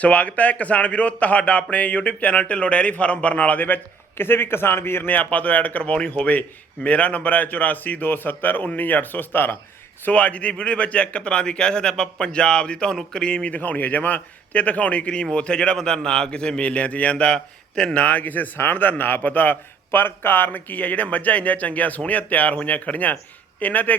ਸਵਾਗਤ ਹੈ ਕਿਸਾਨ ਵੀਰੋ, ਤੁਹਾਡਾ ਆਪਣੇ YouTube channel Dhillon dairy farm Barnala ਦੇ ਵਿੱਚ। ਕਿਸੇ ਵੀ ਕਿਸਾਨ ਵੀਰ ਨੇ ਆਪਾਂ ਤੋਂ ਐਡ ਕਰਵਾਉਣੀ ਹੋਵੇ, ਮੇਰਾ ਨੰਬਰ ਹੈ 8427191817 ਸੋ ਅੱਜ ਦੀ ਵੀਡੀਓ ਵਿੱਚ ਇੱਕ ਤਰ੍ਹਾਂ ਦੀ ਕਹਿ ਸਕਦੇ ਆਪਾਂ ਪੰਜਾਬ ਦੀ ਤੁਹਾਨੂੰ ਕਰੀਮ ਹੀ ਦਿਖਾਉਣੀ ਹੈ ਜਮਾ, ਤੇ ਦਿਖਾਉਣੀ ਕਰੀਮ ਉੱਥੇ ਜਿਹੜਾ ਬੰਦਾ ਨਾ ਕਿਸੇ ਮੇਲਿਆਂ ਤੇ ਜਾਂਦਾ ਤੇ ਨਾ ਕਿਸੇ ਸਾਣ ਦਾ ਨਾਂ ਪਤਾ। ਪਰ ਕਾਰਨ ਕੀ ਹੈ? ਜਿਹੜੇ ਮੱਝਾਂ ਇੰਨੀਆਂ ਚੰਗੀਆਂ, ਸੋਹਣੀਆਂ, ਤਿਆਰ ਹੋਈਆਂ ਖੜੀਆਂ ਇਹਨਾਂ ਤੇ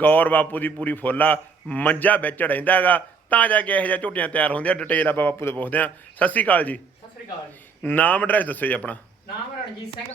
ਗੌਰ ਬਾਪੂ ਦੀ ਪੂਰੀ ਫੁੱਲ ਆ, ਮੰਜਾ ਵਿੱਚ ਰਹਿੰਦਾ ਹੈਗਾ। ਤਾਂ ਜਾ ਕੇ ਇਹੋ ਜਿਹੀਆਂ ਝੋਟੀਆਂ ਤਿਆਰ ਹੁੰਦੀਆਂ ਡਿਟੇਲ ਆਪਾਂ ਬਾਪੂ ਤੋਂ ਪੁੱਛਦੇ ਹਾਂ। ਸਤਿ ਸ਼੍ਰੀ ਅਕਾਲ ਜੀ। ਸਤਿ ਸ੍ਰੀ ਅਕਾਲ ਜੀ। ਨਾਮ ਐਡਰੈਸ ਦੱਸੋ ਜੀ ਆਪਣਾ। ਨਾਮ ਰਣਜੀਤ ਸਿੰਘ।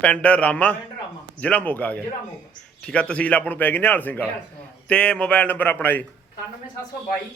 ਪਿੰਡ ਰਾਮਾ। ਪਿੰਡ ਰਾਮਾ। ਜ਼ਿਲ੍ਹਾ ਮੋਗਾ ਆ ਗਿਆ। ਜ਼ਿਲ੍ਹਾ ਮੋਗਾ। ਠੀਕ ਆ ਤਹਿਸੀਲ ਆਪਾਂ ਨੂੰ ਪੈ ਗਈ ਨਿਹਾਲ ਸਿੰਘ ਵਾਲਾ। ਤੇ ਮੋਬਾਈਲ ਨੰਬਰ ਆਪਣਾ ਜੀ। 97722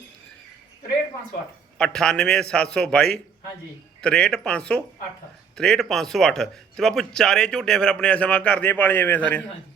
63508 98722 ਹਾਂਜੀ। 63508 8 63508 ਤੇ ਬਾਪੂ ਚਾਰੇ ਝੋਟੀਆਂ ਫਿਰ ਆਪਣੇ ਸਮਾਂ ਘਰ ਦੀਆਂ ਪਾਲੀਆਂ ਵੇ ਸਾਰੀਆਂ। ਹਾਂਜੀ।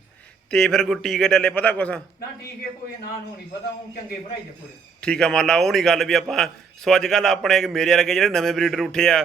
ਤੇ ਫਿਰ ਕੋਈ ਟੀਕੇ ਟੱਲੇ ਪਤਾ ਕੁਛ? ਨਾ ਠੀਕ ਹੈ ਕੋਈ ਨਾਂ ਨੂੰ ਨਹੀਂ ਪਤਾ ਉਹ ਚੰਗੇ ਭਰਾਈ ਦੇ ਪੂਰੇ ਠੀਕ ਆ ਮੰਨ ਲਾ ਉਹ ਨਹੀਂ ਗੱਲ ਵੀ ਆਪਾਂ ਸੋ ਅੱਜ ਕੱਲ ਆਪਣੇ ਮੇਰੇ ਵਰਗੇ ਜਿਹੜੇ ਨਵੇਂ ਬਰੀਡਰ ਉੱਠੇ ਆ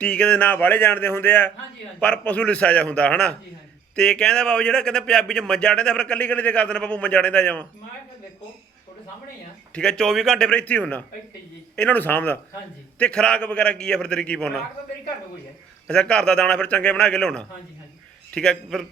ਟੀਕੇ ਦੇ ਨਾਂ ਵਾਲੇ ਜਾਣਦੇ ਹੁੰਦੇ ਆ ਹਾਂਜੀ ਹਾਂਜੀ। ਪਰ ਪਸ਼ੂ ਲਿੱਸਾ ਜਾ ਹੁੰਦਾ ਹਨਾ? ਹਾਂਜੀ ਹਾਂਜੀ। ਤੇ ਕਹਿੰਦਾ ਬਾਬੂ ਜਿਹੜਾ ਕਹਿੰਦਾ ਪੰਜਾਬੀ ਚ ਮੰਜਾ ਡੇਂਦਾ ਫਿਰ ਕੱਲੀ ਕੱਲੀ ਤੇ ਕਰ ਦੇਣਾ ਬਾਬੂ ਮੰਜਾ ਡੇਂਦਾ ਜਾਵਾਂ। ਮੈਂ ਦੇਖੋ ਤੁਹਾਡੇ ਸਾਹਮਣੇ ਹੀ ਆ। ਠੀਕ ਹੈ 24 ਘੰਟੇ ਫਿਰ ਇੱਥੇ ਹੀ ਹੁੰਨਾ। ਇੱਥੇ ਜੀ। ਇਹਨਾਂ ਨੂੰ ਸਾਂਭਦਾ। ਹਾਂਜੀ। ਤੇ ਖਰਾਕ ਵਗੈਰਾ ਕੀ ਆ ਫਿਰ ਤੇਰੀ ਕੀ ਪਾਉਣਾ? ਰਾਤ ਤਾਂ ਮੇਰੀ ਘਰ ਨੂੰ ਕੋਈ ਹੈ। ਅੱਛਾ ਘਰ ਦਾ ਦਾਣਾ ਫਿਰ ਚੰਗੇ ਬਣਾ ਕੇ ਲਿਆਉਣਾ। ਹਾਂਜੀ ਹਾਂਜੀ। ਠੀਕ ਹੈ ਫਿਰ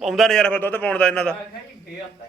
ਆਉਂਦਾ ਨਜ਼ਾਰਾ ਫਿਰ ਦੁੱਧ ਪਾਉਣ ਦਾ ਇਹਨਾਂ ਦਾ। ਕਿਹਾ ਜੀ ਬੇਅੰਤਾ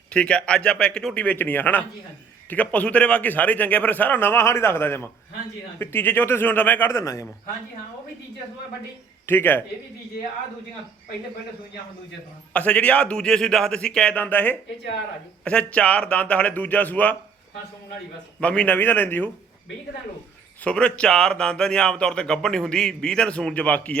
ਠੀਕ ਹੈ ਅੱਜ ਆਪਾਂ ਇੱਕ ਝੋਟੀ ਵੇਚਣੀ ਆ ਹਨਾ? ਹਾਂਜੀ ਹਾਂਜੀ। ਠੀਕ ਹੈ ਪਸ਼ੂ ਤੇਰੇ ਬਾਕੀ ਸਾਰੇ ਚੰਗੇ ਆ, ਫਿਰ ਸਾਰਾ ਨਵਾਂ ਹਾੜੀ ਰੱਖਦਾ ਜਮਾ। ਹਾਂਜੀ ਵੀ ਹਾਂਜੀ ਤੀਜੇ ਚੌਥੇ ਸੂਣ ਦਾ ਮੈਂ ਕੱਢ ਦਿੰਦਾ ਜਮਾ। ਹਾਂਜੀ ਹਾਂ ਉਹ ਵੀ ਤੀਜੇ ਸੂਆ ਵੱਡੀ। ਠੀਕ ਹੈ। ਇਹ ਵੀ ਤੀਜੇ ਆ ਦੂਜੀਆਂ ਪਹਿਲੇ ਪਹਿਲੇ ਸੂਈਆਂ ਹੁਣ ਦੂਜੇ ਅੱਛਾ ਜਿਹੜੀ ਆ ਦੂਜੇ ਸੂਈ ਦੱਸਦੇ ਸੀ ਕੈ ਦੰਦ ਆ ਇਹ? ਇਹ ਚਾਰ ਆ ਜੀ। ਅੱਛਾ ਚਾਰ ਦੰਦ ਹਲੇ ਦੂਜਾ ਸੂਆ। ਹਾਂ ਸੂਣ ਵਾਲੀ ਬਸ। ਮੰਮੀ ਨਵੀਂ ਨਾ ਲੈਂਦੀ ਹੂ। 20 ਦਿਨ ਲੋ ਸੋ ਵੀਰੋ ਚਾਰ ਦੰਦਾਂ ਦੀ ਆਮ ਤੌਰ ਤੇ ਗੱਭਣ ਨਹੀਂ ਹੁੰਦੀ 20 ਦਿਨ ਸੂਣ ਚ ਬਾਕੀ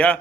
ਆ।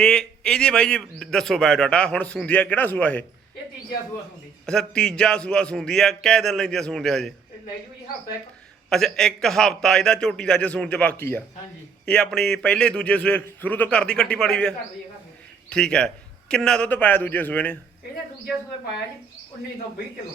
ਤੇ ਇਹਦੀ ਬਾਈ ਜੀ ਦੱਸੋ ਬਾਇਓਡਾਟਾ ਹੁਣ ਸੂੰਦੀ ਆ ਕਿਹੜਾ ਸੂਆ ਇਹ? ਇਹ ਤੀਜਾ ਸੂਆ ਸੁਣਦੀ। ਅੱਛਾ ਤੀਜਾ ਸੂਆ ਸੂੰਦੀ ਆ ਕਹਿ ਦਿਨ ਲੈਂਦੀ ਆ ਸੂਣ ਦੇ ਹਜੇ? ਇਹ ਲੈ ਜੂ ਜੀ ਹਫਤਾ ਇੱਕ। ਅੱਛਾ ਇੱਕ ਹਫਤਾ ਇਹਦਾ ਝੋਟੀ ਦਾ ਜੇ ਸੂਣ ਚ ਬਾਕੀ ਆ। ਹਾਂਜੀ। ਇਹ ਆਪਣੀ ਪਹਿਲੇ ਦੂਜੇ ਸੂਏ ਸ਼ੁਰੂ ਤੋਂ ਘਰ ਦੀ ਕੱਟੀ ਪਾੜੀ ਵੀ ਆ? ਘਰ ਦੀ ਹੈ, ਘਰ ਦੀ। ਠੀਕ ਹੈ ਕਿੰਨਾ ਦੁੱਧ ਪਾਇਆ ਦੂਜੇ ਸੂਏ ਨੇ? ਇਹਦੇ ਦੂਜੇ ਸੂਏ ਪਾਇਆ ਜੀ 19 ਤੋਂ 20 ਕਿਲੋ।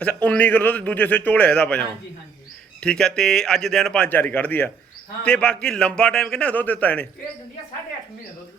ਅੱਛਾ 19 ਕਿਲੋ ਦੁੱਧ ਦੂਜੇ ਸੂਏ ਝੋਲਿਆ ਇਹਦਾ ਪਜਾਮਾ ਹਾਂਜੀ ਹਾਂਜੀ। ਠੀਕ ਹੈ ਤੇ ਅੱਜ ਦਿਨ ਪੰਜ ਚਾਰੀ ਕੱਢਦੀ ਆ। ਹਾਂ। ਤੇ ਬਾਕੀ ਲੰਬਾ ਟਾਈਮ ਕਿੰਨਾ ਦੁੱਧ ਦਿੱਤਾ ਇਹਨੇ? ਇਹ ਦਿੰਦੀ ਆ 8.5 ਮਹੀਨੇ ਦੁੱਧ।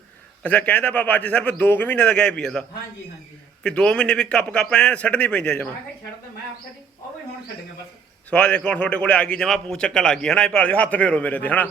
ਅੱਛਾ ਕਹਿੰਦਾ ਬਾਬਾ ਅੱਜ ਸਿਰਫ 2 ਮਹੀਨੇ ਦਾ ਗੈਪ ਹੀ ਇਹਦਾ। ਹਾਂਜੀ ਹਾਂਜੀ ਵੀ 2 ਮਹੀਨੇ ਵੀ ਕੱਪ ਕੱਪ ਐ ਛੱਡਣੀ ਪੈਂਦੀ ਜਮਾ। ਕਿਹਾ ਛੱਡ ਤੇ ਮੈਂ ਆਪ ਛੱਡੀ ਉਹ ਵੀ ਹੁਣ ਛੱਡੀਆਂ ਬਸ। ਸੋ ਆਹ ਦੇਖੋ ਹੁਣ ਤੁਹਾਡੇ ਕੋਲੇ ਆ ਗਈ ਜਮਾ ਪੂਛ ਚੱਕਣ ਲੱਗ ਗਈ ਹਨਾ ਇਹ ਭਾਲ ਹੱਥ ਫੇਰੋ ਮੇਰੇ ਤੇ ਹਨਾ?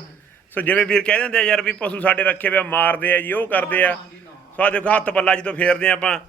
ਸੋ ਜਿਵੇਂ ਵੀਰ ਕਹਿ ਦਿੰਦੇ ਆ ਯਾਰ ਵੀ ਪਸ਼ੂ ਸਾਡੇ ਰੱਖੇ ਵੇ ਮਾਰਦੇ ਆ ਜੀ ਉਹ ਕਰਦੇ ਆ। ਹਾਂਜੀ ਨਾ ਸੋ ਆਹ ਦੇਖੋ ਹੱਥ ਪੱਲਾ ਜਦੋਂ ਫੇਰਦੇ ਆ ਆਪਾਂ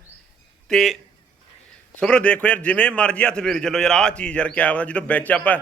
ਤੇ ਸੁਭਰੋ ਦੇਖੋ ਯਾਰ ਜਿਵੇਂ ਮਰਜ਼ੀ ਹੱਥ ਫੇਰੀ ਚੱਲੋ ਯਾਰ ਆਹ ਚੀਜ਼ ਯਾਰ ਕਿਆ ਪਤਾ ਜਦੋਂ ਵਿੱਚ ਆਪਾਂ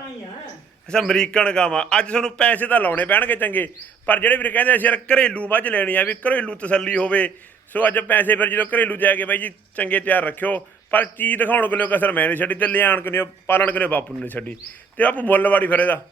ਅੱਛਾ ਅਮਰੀਕਨ ਗਾਵਾਂ। ਅੱਜ ਤੁਹਾਨੂੰ ਪੈਸੇ ਤਾਂ ਲਾਉਣੇ ਪੈਣਗੇ ਚੰਗੇ ਪਰ ਜਿਹੜੇ ਵੀਰ ਕਹਿੰਦੇ ਅਸੀਂ ਯਾਰ ਘਰੇਲੂ ਮੱਝ ਲੈਣੀ ਆ ਵੀ ਘਰੇਲੂ ਤਸੱਲੀ ਹੋਵੇ ਸੋ ਅੱਜ ਪੈਸੇ ਫਿਰ ਜਦੋਂ ਘਰੇਲੂ ਜਾ ਕੇ ਬਾਈ ਜੀ ਚੰਗੇ ਤਿਆਰ ਰੱਖਿਓ। ਪਰ ਚੀਜ਼ ਦਿਖਾਉਣ ਕੋਲੋਂ ਕਸਰ ਮੈਂ ਨਹੀਂ ਛੱਡੀ ਤੇ ਲਿਆਣ ਕੋਲੋਂ ਪਾਲਣ ਕੋਲੋਂ ਬਾਪੂ ਨੂੰ ਨਹੀਂ ਛੱਡੀ। ਤੇ ਬਾਪੂ ਮੁੱਲ ਵਾੜੀ ਫਿਰ ਇਹਦਾ?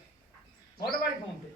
ਮੋੜ ਵਾਲੀ ਫੋਨ ਤੇ।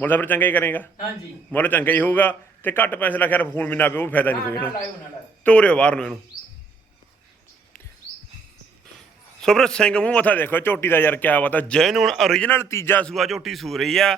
ਮੁੱਲ ਤਾਂ ਫਿਰ ਚੰਗਾ ਹੀ ਕਰੇਗਾ। ਹਾਂਜੀ। ਮੁੱਲ ਚੰਗਾ ਹੀ ਹੋਊਗਾ ਤੇ ਘੱਟ ਪੈਸੇ ਲਾ ਕੇ ਫੋਨ ਵੀ ਨਾ ਪਏ ਉਹ ਵੀ ਫਾਇਦਾ ਨਹੀਂ ਕੋਈ ਨਾ ਤੋਰਿਓ ਬਾਹਰ ਨੂੰ ਇਹਨੂੰ। ਸੁਬਰ ਸਿੰਘ ਮੂੰਹ ਮੱਥਾ ਦੇਖੋ ਝੋਟੀ ਦਾ ਯਾਰ ਕਿਆ ਬਤਾ ਜੈਨੂਨ origignal ਤੀਜਾ ਸੂਆ ਝੋਟੀ ਸੂ ਰਹੀ ਆ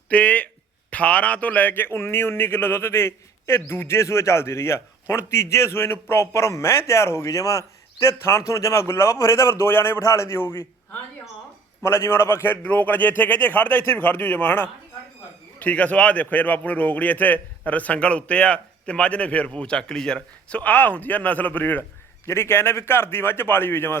ਤੇ 18 ਤੋਂ ਲੈ ਕੇ 19 19 ਕਿਲੋ ਦੁੱਧ ਤੇ ਇਹ ਦੂਜੇ ਸੂਏ ਚੱਲਦੀ ਰਹੀ ਆ। ਹੁਣ ਤੀਜੇ ਸੂਏ ਨੂੰ ਪ੍ਰੋਪਰ ਮੈਂ ਤਿਆਰ ਹੋ ਗਈ ਜਮਾ ਤੇ ਥਣ ਥਣ ਜਮਾ ਗੁੱਲਾ ਬਾਪੂ ਫਿਰ ਇਹਦਾ ਫਿਰ ਦੋ ਜਾਣੇ ਬਿਠਾ ਲੈਂਦੀ ਹੋਊਗੀ। ਹਾਂਜੀ ਹਾਂ। ਮਤਲਬ ਜਿਵੇਂ ਹੁਣ ਆਪਾਂ ਖੇਡ ਰੋਕ ਲ ਜੇ ਇੱਥੇ ਕਹਦੇ ਖੜ ਜਾ ਇੱਥੇ ਵੀ ਖੜ ਜੂ ਜਮਾ ਹਨਾ? ਜੂ ਜੂ ਠੀਕ ਆ ਸੋ ਆਹ ਦੇਖੋ ਯਾਰ ਬਾਪੂ ਨੇ ਰੋਕ ਲਈ ਇੱਥੇ ਸੰਗਲ ਉੱਤੇ ਆ ਤੇ ਮੱਝ ਨੇ ਫੇਰ ਪੂਛ ਚੱਕ ਲਈ ਯਾਰ। ਸੋ ਆਹ ਹੁੰਦੀ ਆ ਨਸਲ ਬਰੀਡ। ਜਿਹੜੀ ਕਹਿੰਦੇ ਵੀ ਘਰ ਦੀ ਮੱਝ ਪਾਲੀ ਵੀ ਜਮਾ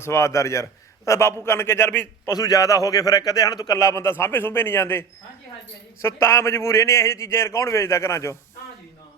ਸਵਾਦਦਾਰ ਯਾਰ। ਤਾਂ ਬਾਪੂ ਕੰਨ ਕੇ ਯਾਰ ਵੀ ਪਸ਼ੂ ਜ਼ਿਆਦਾ ਹੋ ਗਏ ਫਿਰ ਕਦੇ ਹਣ ਤੂੰ ਕੱਲਾ ਬੰਦਾ ਸਾਂਭੇ ਸੁੰਭੇ ਨਹੀਂ ਜਾਂਦੇ। ਹਾਂਜੀ ਹਾਂਜੀ ਹਾਂਜੀ। ਸੋ ਤਾਂ ਮਜਬੂਰੀ ਨੇ ਇਹ ਜਿਹੀ ਚੀਜ਼ਾਂ ਯਾਰ ਕੌਣ ਵੇਚਦਾ ਘਰਾਂ ਚੋਂ? ਹਾਂਜੀ ਨਾ।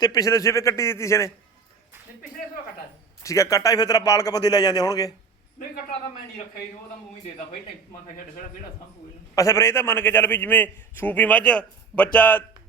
ਤੇ ਪਿਛਲੇ ਸੂਏ ਕੱਟੀ ਦਿੱਤੀ ਸੀ ਨੇ ਨਹੀਂ ਪਿਛਲੇ ਸੂਆ ਕੱਟਾ ਸੀ। ਠੀਕ ਆ ਕੱਟਾ ਹੀ ਫਿਰ ਤੇਰਾ ਪਾਲਕ ਬੰਦੀ ਲੈ ਜਾਂਦੇ ਹੋਣਗੇ। ਨਹੀਂ ਕੱਟਾ ਤਾਂ ਮੈਂ ਨਹੀਂ ਰੱਖਿਆ ਜੀ ਉਹ ਤਾਂ ਮੂੰਹ ਹੀ ਦੇਦਾ ਬਈ ਟੈਂਕ ਮੈਂ ਕਿਹਾ ਛੱਡ ਕਿਹੜਾ ਕਿਹੜਾ ਸੰਭੂ ਇਹਨੂੰ। ਅੱਛਾ ਫਿਰ ਇਹ ਤਾਂ ਮੰਨ ਕੇ ਚੱਲ ਵੀ ਜਿਵੇਂ ਸੂਪੀ ਮੱਝ ਬੱਚਾ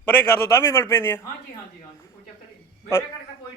ਪਰੇ ਕਰ ਦੋ ਤਾਂ ਵੀ ਮਿਲ ਪੈਂਦੀਆਂ। ਹਾਂਜੀ ਹਾਂਜੀ ਹਾਂਜੀ ਕੋਈ ਚੱਕਰ ਨਹੀਂ। ਮੇਰੇ ਘਰ ਤਾਂ ਕੋਈ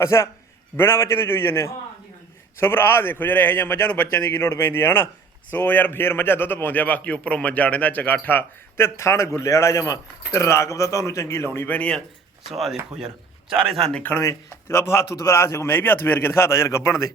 ਅੱਛਾ ਬਿਨਾਂ ਬੱਚੇ ਤੋਂ ਜੋਈ ਜਾਂਦੇ ਆ। ਹਾਂਜੀ ਹਾਂਜੀ ਸੋ ਪਰ ਆਹ ਦੇਖੋ ਜਿਹੜੇ ਇਹੋ ਜਿਹੀਆਂ ਮੱਝਾਂ ਨੂੰ ਬੱਚਿਆਂ ਦੀ ਕੀ ਲੋੜ ਪੈਂਦੀ ਹੈ ਹਨਾ? ਸੋ ਯਾਰ ਫੇਰ ਮੱਝਾਂ ਦੁੱਧ ਪਾਉਂਦੀਆਂ ਬਾਕੀ ਉੱਪਰੋਂ ਮੱਝਾਂ ਦਾ ਚਗਾਠਾ ਤੇ ਥਣ ਗੁੱਲੇ ਵਾਲਾ ਜਮਾ ਤੇ ਰਾਗਬ ਤਾਂ ਤੁਹਾਨੂੰ ਚੰਗੀ ਲਾਉਣੀ ਪੈਣੀ ਆ। ਸੋ ਆਹ ਦੇਖੋ ਯਾਰ ਚਾਰੇ ਥਾਂ ਨਿਕਲਵੇਂ ਤੇ ਬਾਪੂ ਹੱਥ ਉੱਤੇ ਆ ਦੇਖੋ ਮੈਂ ਵੀ ਹੱਥ ਫੇਰ ਕੇ ਦਿਖਾਤਾ ਯਾਰ ਗੱਬਣ ਦੇ।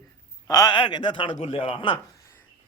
ਆ ਇਹ ਕਹਿੰਦਾ ਥਣ ਗੁੱਲੇ ਵਾਲਾ ਹਨਾ?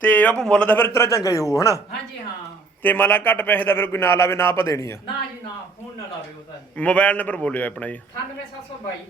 ਤੇ ਬਾਪੂ ਮੁੱਲ ਤਾਂ ਫਿਰ ਤੇਰਾ ਚੰਗਾ ਹੀ ਹੋਊ ਹਨਾ? ਹਾਂਜੀ ਹਾਂ। ਤੇ ਮਾਲਾ ਘੱਟ ਪੈਸੇ ਦਾ ਫਿਰ ਕੋਈ ਨਾ ਲਾਵੇ ਨਾ ਆਪਾਂ ਦੇਣੀ ਆ। ਨਾ ਜੀ ਨਾ ਫੋਨ ਨਾ ਲਾਵੇ ਉਹ ਤਾਂ ਮੋਬਾਈਲ ਨੰਬਰ ਬੋਲਿਓ ਆਪਣਾ ਜੀ। 98722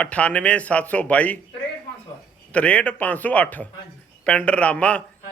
98722 63508 63508 ਹਾਂਜੀ। ਪਿੰਡ ਰਾਮਾ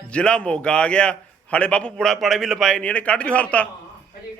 ਜ਼ਿਲ੍ਹਾ ਮੋਗਾ ਆ ਗਿਆ। ਹਲੇ ਬਾਪੂ ਪੂੜਾ ਪਾੜੇ ਵੀ ਲਪਾਏ ਨਹੀਂ ਇਹਨੇ ਕੱਢ ਜੂ ਹਫਤਾ। ਹਜੇ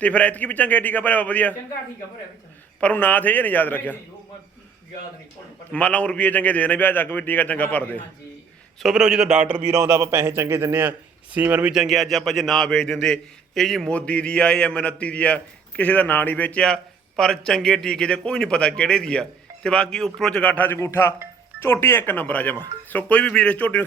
ਤੇ ਫਿਰ ਐਤਕੀ ਵੀ ਚੰਗੇ ਟੀਕਾ ਭਰਿਆ ਵਧੀਆ ਚੰਗਾ ਠੀਕ ਆ ਭਰਿਆ ਵਿੱਚ ਪਰ ਉਹ ਨਾਂ ਥੇ ਜੇ ਨਹੀਂ ਯਾਦ ਰੱਖਿਆ। ਯਾਦ ਨਹੀਂ ਕੋਲ ਪਰ ਮੰਨ ਲਾ ਉਹ ਰੁਪਏ ਚੰਗੇ ਦੇ ਦੇਣੇ ਵੀ ਆ ਜਾ ਕੇ ਵੀ ਟੀਕਾ ਚੰਗਾ ਭਰ ਦੇ ਹਾਂਜੀ। ਸੋ ਫਿਰ ਉਹ ਜਦੋਂ ਡਾਕਟਰ ਵੀਰ ਆਉਂਦਾ ਆਪਾਂ ਪੈਸੇ ਚੰਗੇ ਦਿੰਨੇ ਆ। ਸੀਮਨ ਵੀ ਚੰਗੇ ਅੱਜ ਆਪਾਂ ਜੇ ਨਾ ਵੇਚ ਦਿੰਦੇ। ਇਹ ਜੀ ਮੋਦੀ ਦੀ ਆ, ਇਹ M29 ਦੀ ਆ, ਕਿਸੇ ਦਾ ਨਾਂ ਨਹੀਂ ਵੇਚਿਆ, ਪਰ ਚੰਗੇ ਟੀਕੇ ਦੇ ਕੋਈ ਨਹੀਂ ਪਤਾ ਕਿਹੜੇ ਦੀ ਆ। ਤੇ ਬਾਕੀ ਉੱਪਰੋਂ ਚਗਾਠਾ ਚਗੂਠਾ, ਝੋਟੀ ਇੱਕ ਨੰਬਰ ਆ ਜਮਾ। ਸੋ ਕੋਈ ਵੀ ਵੀਰ ਇਸ ਝੋਟੀ ਨੂੰ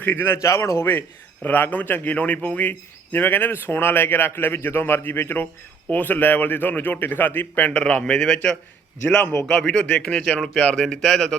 ਖਰੀਦਣ ਦਾ ਚਾਹਵਣ ਹੋਵੇ, ਰਗਮ ਚੰਗੀ ਲਾਉਣੀ ਪਊਗੀ। ਜਿਵੇਂ ਕਹਿੰਦੇ ਵੀ ਸੋਨਾ ਲੈ ਕੇ ਰੱਖ ਲੈ ਵੀ ਜਦੋਂ ਮਰਜ਼ੀ ਵੇਚ ਲਓ। ਉਸ ਲੈਵਲ ਦੀ ਤੁਹਾਨੂੰ ਝੋਟੀ ਦਿਖਾਤੀ ਪਿੰਡ ਰਾਮੇ ਦੇ ਵਿੱਚ। ਜ਼ਿਲ੍ਹਾ ਮੋਗਾ ਵੀਡੀਓ ਦੇਖਣੇ ਚੈਨਲ ਨੂੰ ਪਿਆਰ ਦੇਣ ਲਈ ਤਹਿ ਦਿਲ ਤੋਂ